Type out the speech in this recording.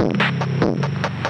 Boom, boom, boom.